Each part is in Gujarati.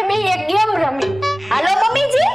આપણે બે એક ગેમ રમી. હાલો મમ્મીજી?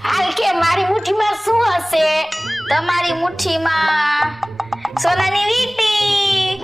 હાલ કે મારી મુઠ્ઠીમાં શું હશે? તમારી મુઠ્ઠીમાં સોનાની વીટી.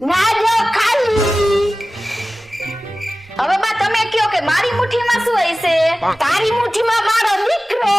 ના જો ખાલી. હવે બા તમે કયો કે મારી મુઠ્ઠીમાં શું હશે? તારી મુઠ્ઠીમાં મારો દીકરો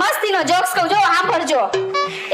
મસ્તીનો જોક્સ કહું જો સાંભળજો.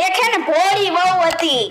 એક હે ને ભોળી વહુ હતી.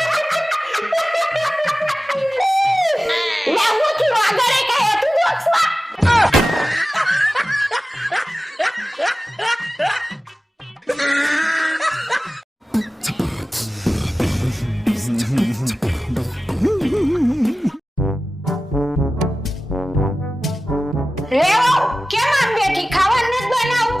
કેમ આમ બેઠી? ખાવાનું નથી બનાવું?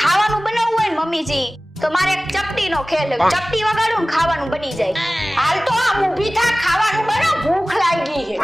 ખાવાનું બનાવવું હોય ને મમ્મીજી, તો મારે એક ચપટીનો ખેલ ચપટી વગાડું ને ખાવાનું બની જાય. હાલ તો આમ ઊભી થા, ખાવાનું બનાવ. ભૂખ લાગી છે.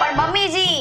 પણ મમ્મીજી,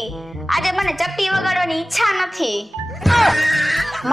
આજે મને ચપટી વગાડવાની ઈચ્છા નથી.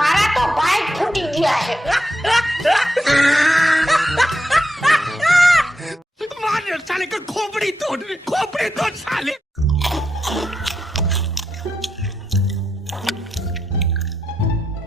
મારા તો ભાઈ ફૂટી ગયા છે. મારે સાલે કે ખોપડી તોડ ખોપડી તોડ સાલે.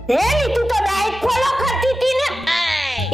હેલી તું તો ડાયટ ફોલો કરતી હતી ને?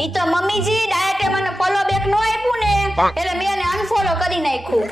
ઈ તો મમ્મીજી ડાયટે મને ફોલો બેક નો આપ્યું ને એટલે મેં એને અનફોલો કરી નાખ્યું.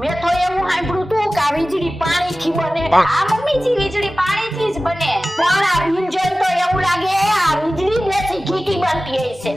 મેં તો એવું સાંભળ્યું તું કે આ વીજળી પાણીથી બને. આ મમ્મીજી વીજળી પાણીથી જ બને. પણ આ વિંજણ તો એવું લાગે આ વીજળી દેશી ઘીટી બનતી હશે.